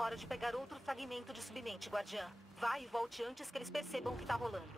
Hora de pegar outro fragmento de submente, guardiã. Vai e volte antes que eles percebam o que tá rolando.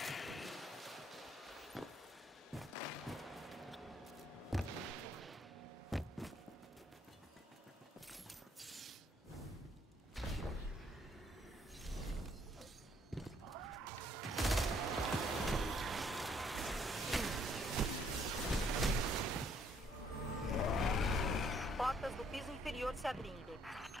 Inferior se abrindo.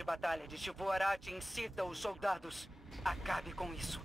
De batalha de Shivoarati incita os soldados. Acabe com isso.